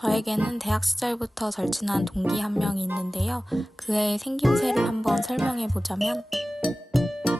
저에게는 대학 시절부터 절친한 동기 한 명이 있는데요. 그의 생김새를 한번 설명해 보자면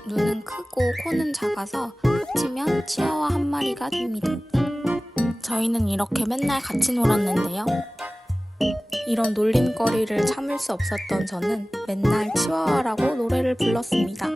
눈은 크고 코는 작아서 합치면 치아와 한 마리가 됩니다. 저희는 이렇게 맨날 같이 놀았는데요. 이런 놀림거리를 참을 수 없었던 저는 맨날 치와와라고 노래를 불렀습니다.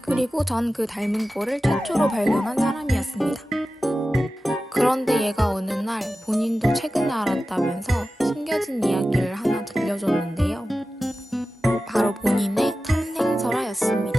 그리고 전 그 닮은 꼴을 최초로 발견한 사람이었습니다. 그런데 얘가 어느 날 본인도 최근에 알았다면서 숨겨진 이야기를 하나 들려줬는데요. 바로 본인의 탄생설화였습니다.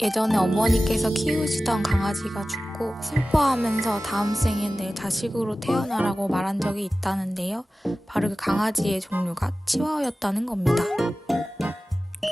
예전에 어머니께서 키우시던 강아지가 죽고 슬퍼하면서 다음 생엔 내 자식으로 태어나라고 말한 적이 있다는데요. 바로 그 강아지의 종류가 치와와였다는 겁니다.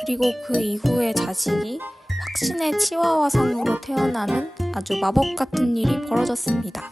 그리고 그 이후에 자식이 확신의 치와와상으로 태어나는 아주 마법 같은 일이 벌어졌습니다.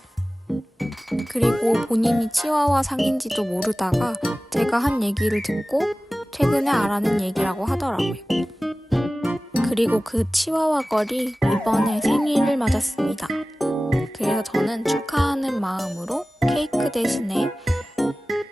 그리고 본인이 치와와 상인지도 모르다가 제가 한 얘기를 듣고 최근에 알아낸 얘기라고 하더라고요. 그리고 그 치와와 걸이 이번에 생일을 맞았습니다. 그래서 저는 축하하는 마음으로 케이크 대신에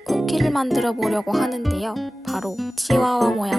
쿠키를 만들어 보려고 하는데요. 바로 치와와 모양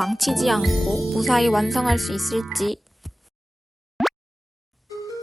망치지 않고 무사히 완성할 수 있을지.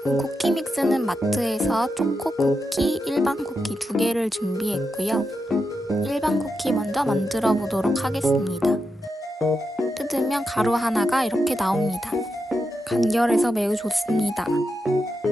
쿠키 믹스는 마트에서 초코 쿠키, 일반 쿠키 두 개를 준비했고요. 일반 쿠키 먼저 만들어 보도록 하겠습니다. 뜯으면 가루 하나가 이렇게 나옵니다. 간결해서 매우 좋습니다.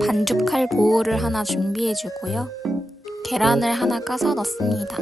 반죽할 보울을 하나 준비해 주고요. 계란을 하나 까서 넣습니다.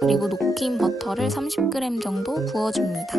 그리고 녹인 버터를 30g 정도 부어줍니다.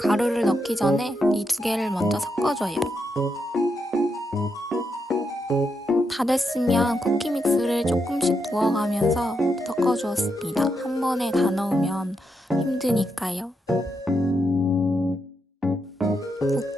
가루를 넣기 전에 이 두 개를 먼저 섞어줘요. 다 됐으면 쿠키 믹스를 조금씩 부어가면서 섞어주었습니다. 한 번에 다 넣으면 힘드니까요.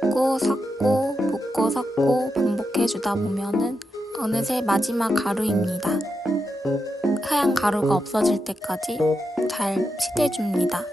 붓고 섞고 붓고 섞고 반복해주다 보면은 어느새 마지막 가루입니다. 하얀 가루가 없어질 때까지 잘 치대줍니다.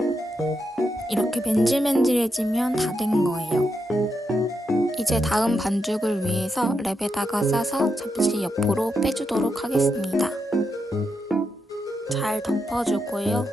이렇게 맨질맨질해지면 다 된 거예요. 이제 다음 반죽을 위해서 랩에다가 싸서 접시 옆으로 빼주도록 하겠습니다. 잘 덮어주고요.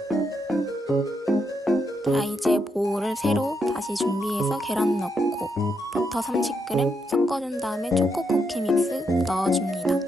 자, 이제 보울을 새로 다시 준비해서 계란 넣고 버터 30g 섞어준 다음에 초코 쿠키 믹스 넣어줍니다.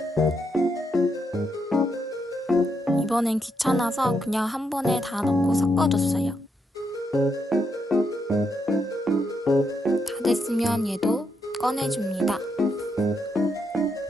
이번엔 귀찮아서 그냥 한 번에 다 넣고 섞어줬어요. 다 됐으면 얘도 꺼내줍니다.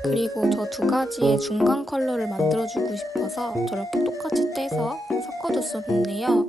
그리고 저 두 가지의 중간 컬러를 만들어주고 싶어서 저렇게 똑같이 떼서 섞어줬었는데요.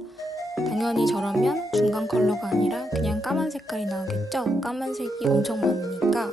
당연히 저러면 중간 컬러가 아니라 그냥 까만 색깔이 나오겠죠? 까만색이 엄청 많으니까.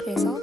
그래서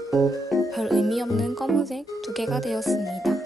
별 의미 없는 검은색 두 개가 되었습니다.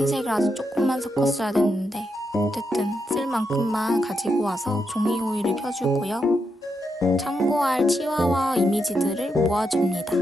검은색을 아주 조금만 섞었어야 됐는데 어쨌든 쓸 만큼만 가지고 와서 종이 호일을 펴주고요. 참고할 치와와 이미지들을 모아줍니다.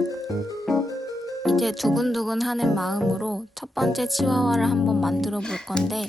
이제 두근두근 하는 마음으로 첫 번째 치와와를 한번 만들어 볼 건데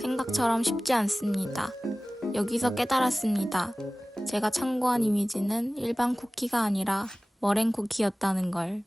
생각처럼 쉽지 않습니다. 여기서 깨달았습니다. 제가 참고한 이미지는 일반 쿠키가 아니라 머랭 쿠키였다는 걸.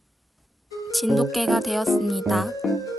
진돗개가 되었습니다.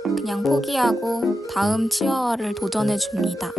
그냥 포기하고 다음 치와와를 도전해 줍니다.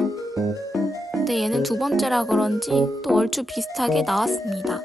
근데 얘는 두 번째라 그런지 또 얼추 비슷하게 나왔습니다.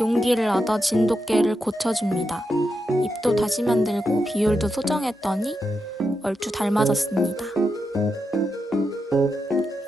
용기를 얻어 진돗개를 고쳐줍니다. 입도 다시 만들고 비율도 소정했더니 얼추 닮아졌습니다.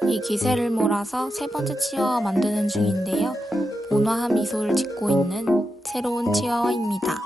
이 기세를 몰아서 세 번째 치와와 만드는 중인데요. 온화한 미소를 짓고 있는 새로운 치와와입니다.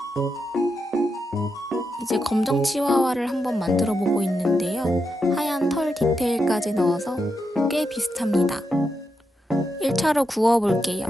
이제 검정 치와와를 한번 만들어 보고 있는데요. 하얀 털 디테일까지 넣어서 꽤 비슷합니다. 1차로 구워볼게요.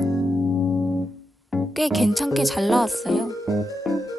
꽤 괜찮게 잘 나왔어요.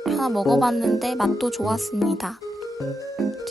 하나 먹어봤는데 맛도 좋았습니다.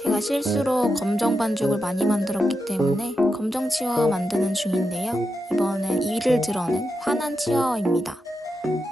제가 실수로 검정 반죽을 많이 만들었기 때문에 검정 치와와 만드는 중인데요. 이번엔 이를 드러낸 환한 치와와입니다.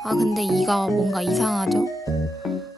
아 근데 이가 뭔가 이상하죠?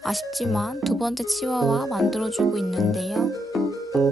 아쉽지만 두 번째 치와와 만들어주고 있는데요.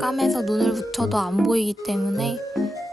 까매서 눈을 붙여도 안 보이기 때문에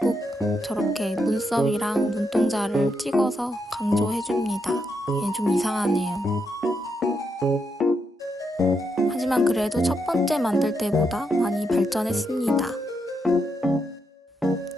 꼭 저렇게 눈썹이랑 눈동자를 찍어서 강조해줍니다. 얘좀 이상하네요. 하지만 그래도 첫 번째 만들 때보다 많이 발전했습니다.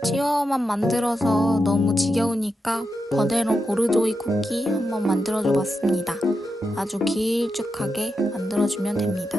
치어만 만들어서 너무 지겨우니까 버데로 보르조이 쿠키 한번 만들어줘 봤습니다. 아주 길쭉하게 만들어주면 됩니다.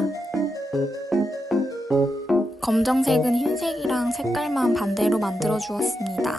검정색은 흰색이랑 색깔만 반대로 만들어 주었습니다.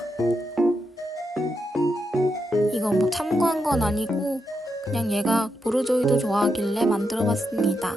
이거 뭐 참고한 건 아니고 그냥 얘가 보르조이도 좋아하길래 만들어 봤습니다.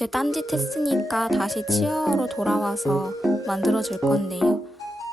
이제 딴짓 했으니까 다시 치와와로 돌아와서 만들어 줄 건데요.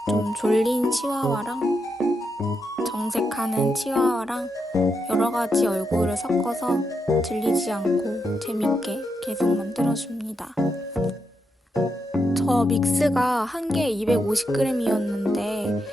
좀 졸린 치와와랑 정색하는 치와와랑 여러 가지 얼굴을 섞어서 질리지 않고 재밌게 계속 만들어 줍니다. 저 믹스가 한 개에 250g이었는데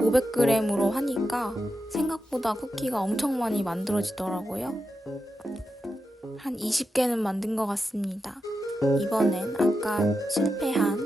500g으로 하니까 생각보다 쿠키가 엄청 많이 만들어지더라고요. 한 20개는 만든 것 같습니다. 이번엔 아까 실패한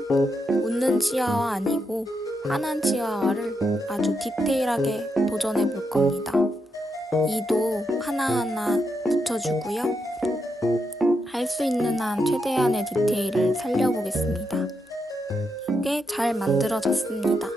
웃는 치아와 아니고 화난 치아와를 아주 디테일하게 도전해 볼 겁니다. 이도 하나하나 붙여주고요. 할 수 있는 한 최대한의 디테일을 살려보겠습니다. 꽤 잘 만들어졌습니다.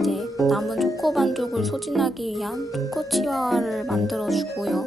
이제 남은 초코 반죽을 소진하기 위한 초코 치와를 만들어주고요.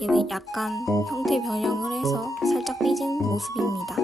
얘는 약간 형태 변형을 해서 살짝 삐진 모습입니다.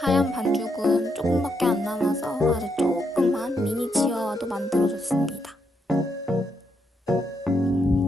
하얀 반죽은 조금밖에 안 남아서 아주 조그만 미니 치와와도 만들어줬습니다.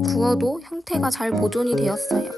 구워도 형태가 잘 보존이 되었어요.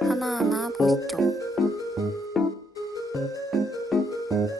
하나하나 보시죠.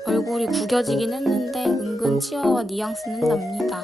얼굴이 구겨지긴 했는데 은근 치아와 뉘앙스는 납니다.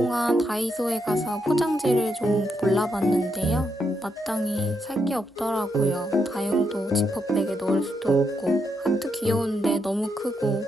동안 다이소에 가서 포장지를 좀 골라봤는데요. 마땅히 살 게 없더라고요. 다용도 지퍼백에 넣을 수도 없고 하트 귀여운데 너무 크고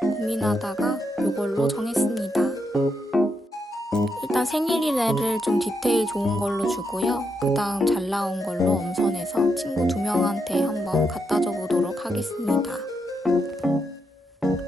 고민하다가 이걸로 정했습니다. 일단 생일이래를 좀 디테일 좋은 걸로 주고요. 그 다음 잘 나온 걸로 엄선해서 친구 두 명한테 한번 갖다 줘 보도록 하겠습니다.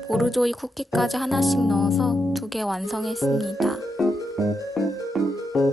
보르조이 쿠키까지 하나씩 넣어서 두 개 완성했습니다.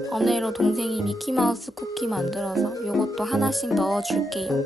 번외로 동생이 미키마우스 쿠키 만들어서 이것도 하나씩 넣어줄게요.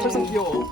벌써 귀여워.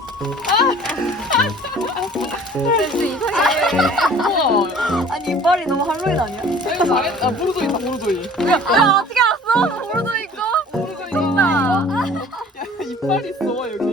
아니 이빨이 너무 할로윈 아니야? 아이고 잘했다. 보르도이 다 보르도이. 야 어떻게 알았어? 모르도 있고. 보르도이. 나. 야 이빨 있어. 여기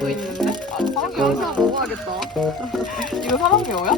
언니. 악마도 있는데? 아. 영상 먹어야겠다. 이거 사랑해요야?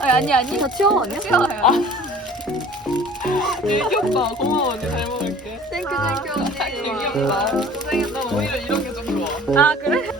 아니 아니 아니. 저 치워 아니야? 치워요. 되게 귀엽다. 고마워 언니 잘 먹을게. 땡큐 땡큐 되게 언니. 귀엽다. 고생했다. 난 오히려 이런 게 좀 좋아. 아 그래?